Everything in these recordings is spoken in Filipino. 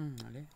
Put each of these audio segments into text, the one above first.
Mm, vale.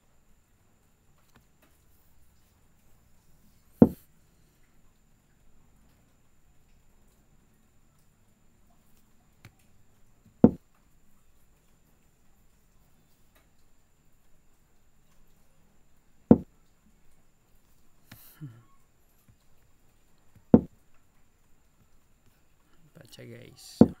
Diretsa guys.